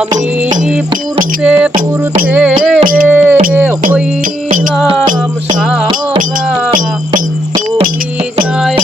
আমি পুরতে পুরতে হইলাম সারা উঠি যায়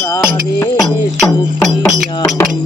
রানে সুখী আমি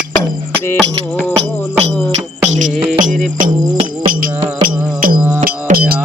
প্রেম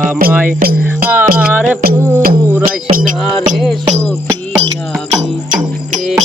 আমায় আর পুরাইস না রে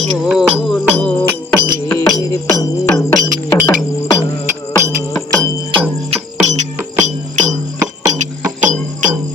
প্রেম নের পুরা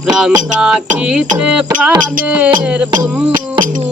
প্রান্তা কিতে প্রাণের বন্ধু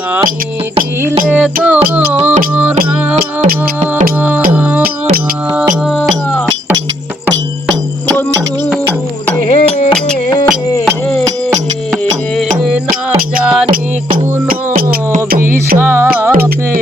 নাই দিলে দোরা বিষাপে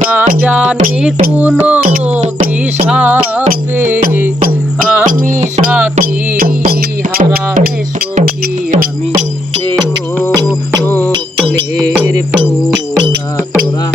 না জানি কোনো বিষাপে আমি সাথী হারারে সখী আমি প্রেমের পুরা তোরা।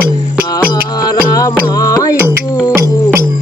আর আমায়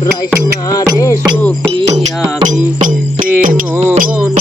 রাইস না রে সখী আমি প্রেমের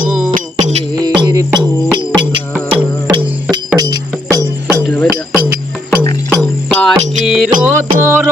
পাখির তোর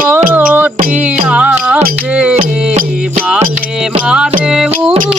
দিয়াছে বালে মারে কোনো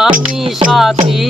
আমি সাথী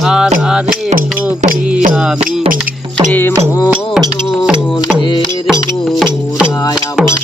হারারে সখী আমি। প্রেমনের পুরায় আমার।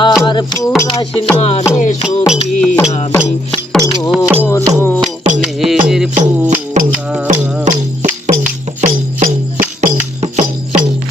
আর পুরাস না রে সখী, আমি মনের পুরা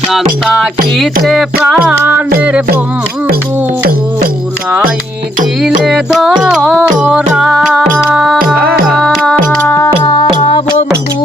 কান্তা কিতে প্রাণের বন্ধু নাই, দিলে দরা। বন্ধু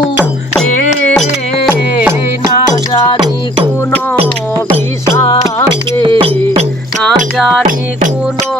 জানি কোনো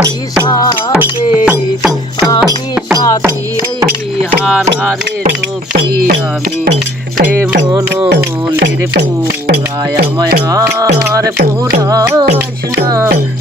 বিষাপে আমি সাথী হারারে সখী আমি প্রেম নলের পুরায় আমার পুরাস না,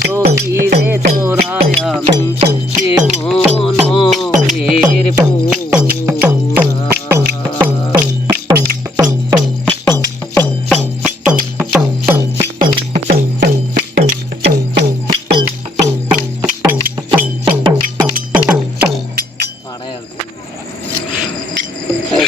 সখী রে তোরায় আমি।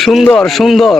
সুন্দর সুন্দর।